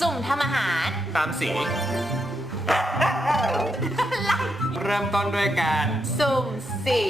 สุ่มทำอาหาร ตามสีเริ่มต้นด้วยการสุ่มสี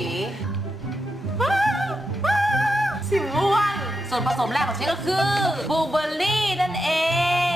ว้าวว้าวสีม่วงส่วนผสมแรกของฉันก็คือบลูเบอร์รี่นั่นเอ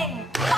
งไป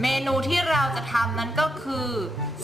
เมนูที่เราจะทำนั้นก็คือ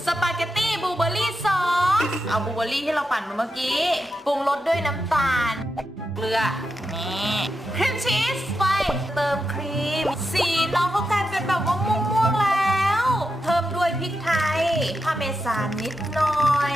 สปาเกตตี้บลูเบอร์รี่ซอสเอาบลูเบอร์รี่ที่เราปั่นมาเมื่อกี้ปรุงรสด้วยน้ำตาล เกลือนี่ครีมชีสไปเติมครีม สีน้องเขากลายเป็นแบบว่าม่วงๆแล้ว เพิ่มด้วยพริกไทยพาเมซานนิดหน่อย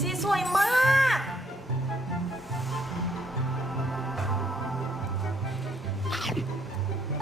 สีสวยมาก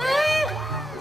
อืม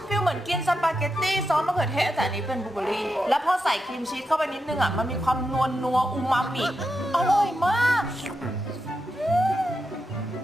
ฟิลเหมือนกินสปาเกตตี้ซอสมะเขือเทศแต่อันนี้เป็นบลูเบอร์รี่ แล้วพอใส่ครีมชีสเข้าไปนิดนึงอะ มันมีความนวลนัวอูมามิอร่อยมาก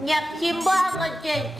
อยากชิมบ้างอะเจเจ